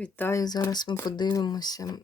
Вітаю! Зараз ми подивимося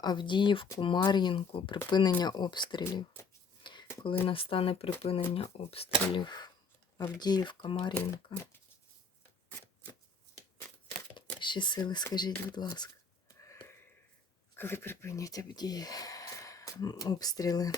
Авдіївку, Мар'їнку, припинення обстрілів. Коли настане припинення обстрілів. Авдіївка, Мар'їнка. Ще сили, скажіть, будь ласка. Коли припинять Авдії... обстріли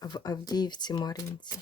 в Авдіївці, Мар'їнці.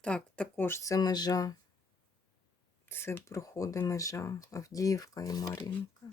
Так, також це межа. Це проходить межа Авдіївка і Мар'їнка.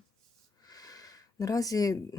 Наразі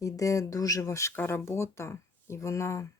йде дуже важка робота, і вона,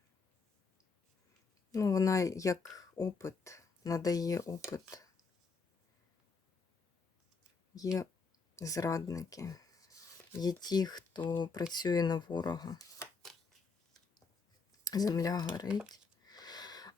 ну, вона як опит, надає опит. Є зрадники, є ті, хто працює на ворога. Земля горить.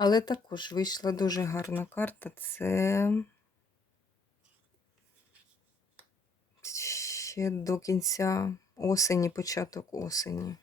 Але також вийшла дуже гарна карта. Це ще до кінця осені, початок осені.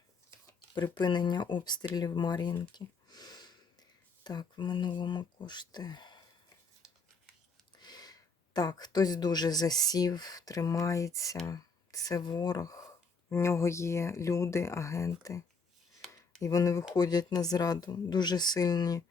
Припинення обстрілів Мар'їнки. Так, в минулому кошти. Так, хтось дуже засів, тримається. Це ворог. В нього є люди, агенти. І вони виходять на зраду. Дуже сильні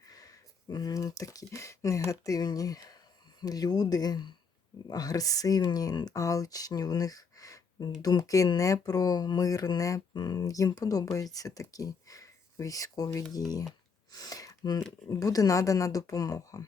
такі негативні люди, агресивні, алчні. У них думки не про мир, не... їм подобаються такі військові дії. Буде надана допомога е,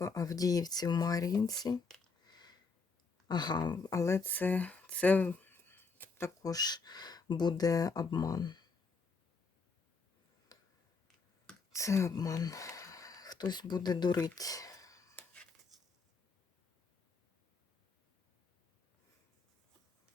в Авдіївці, в Мар'їнці. Ага, але це, це також буде обман. Це обман. Хтось буде дурить.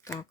Так.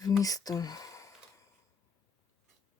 В місто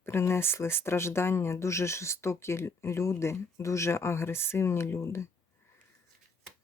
принесли страждання, дуже жорстокі люди, дуже агресивні люди.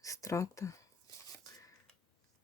Страта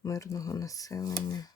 мирного населення.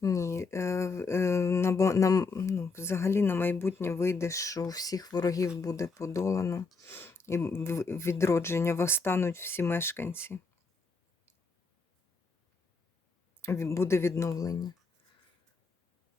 Ні, е, е, на, на, ну, взагалі на майбутнє вийде, що всіх ворогів буде подолано і відродження восстануть всі мешканці. Буде відновлення.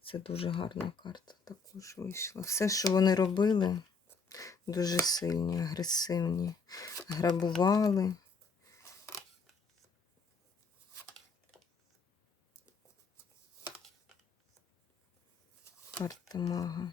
Це дуже гарна карта також вийшла. Все, що вони робили, дуже сильні, агресивні. Грабували. Карта мага.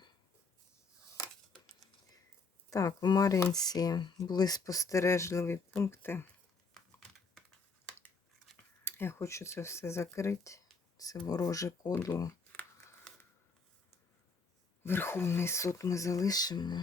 Так, в Мар'їнці були спостережливі пункти. Я хочу це все закрити. Це вороже кодло. Верховний суд ми залишимо.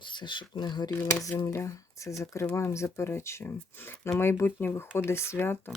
Все, щоб не горіла земля. Це закриваємо, заперечуємо. На майбутнє виходить свято.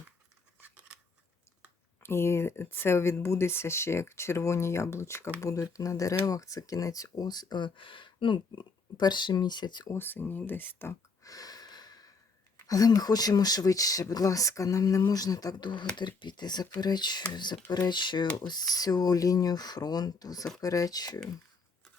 І це відбудеться ще як червоні яблучка будуть на деревах. Це кінець ос... е, ну, перший місяць осені, десь так. Але ми хочемо швидше, будь ласка, нам не можна так довго терпіти. Заперечую, заперечую ось цю лінію фронту, заперечую.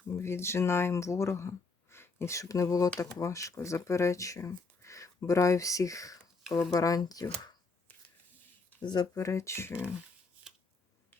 Віджинаємо ворога. І щоб не було так важко, заперечую. Обираю всіх колаборантів. Заперечую.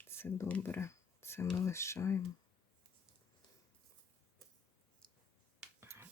Це добре. Це ми лишаємо.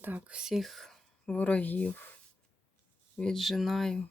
Так, всіх ворогів віджинаю.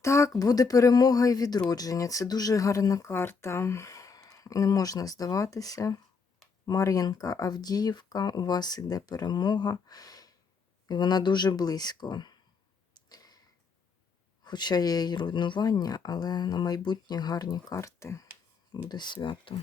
Так, буде перемога і відродження. Це дуже гарна карта. Не можна здаватися. Мар'їнка Авдіївка, у вас іде перемога, і вона дуже близько. Хоча є і руйнування, але на майбутнє гарні карти буде свято.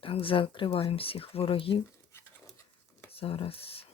Так, закриваємо всіх ворогів. Зараз.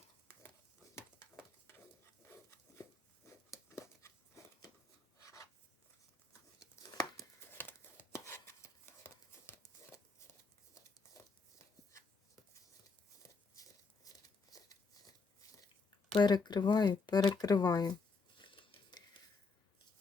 Перекриваю, перекриваю.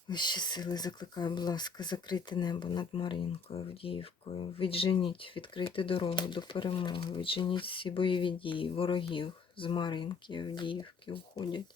Вищі сили закликаю, будь ласка, закрити небо над Марінкою, Авдіївкою. Відженіть, відкрити дорогу до перемоги. Відженіть всі бойові дії, ворогів з Маринки, Авдіївки уходять,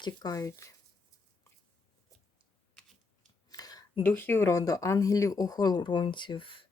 тікають. Духів роду, ангелів охоронців,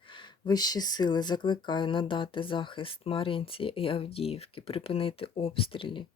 вищі сили закликаю надати захист Мар'їнці і Авдіївки, припинити обстріли.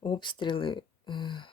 Обстріли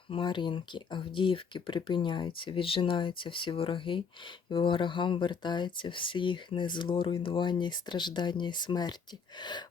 Мар'їнки, Авдіївки припиняються, віджинаються всі вороги, і ворогам вертається всі їхнє зло, руйнування і страждання і смерті.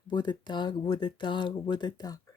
Буде так, буде так, буде так.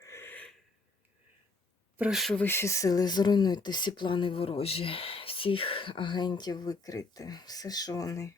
Прошу вищі сили, зруйнуйте всі плани ворожі, всіх агентів викрити, все, що вони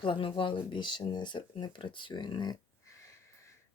планували, більше не, не працює, не,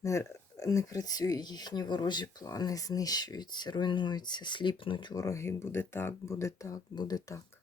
не, не працює їхні ворожі плани, знищуються, руйнуються, сліпнуть вороги. Буде так, буде так, буде так.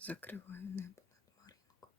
Закриваю небо над Маринкою.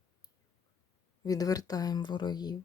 Відвертаємо ворогів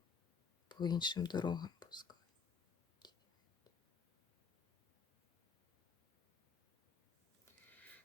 по іншим дорогам пускай.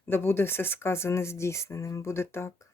Да буде все сказане здійсненим, буде так.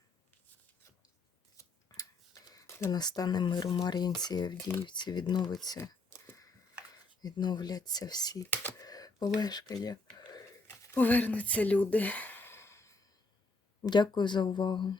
Да настане мир у Мар'їнці Авдіївці, відновиться, відновляться всі помешкання, повернуться люди. Дякую за увагу.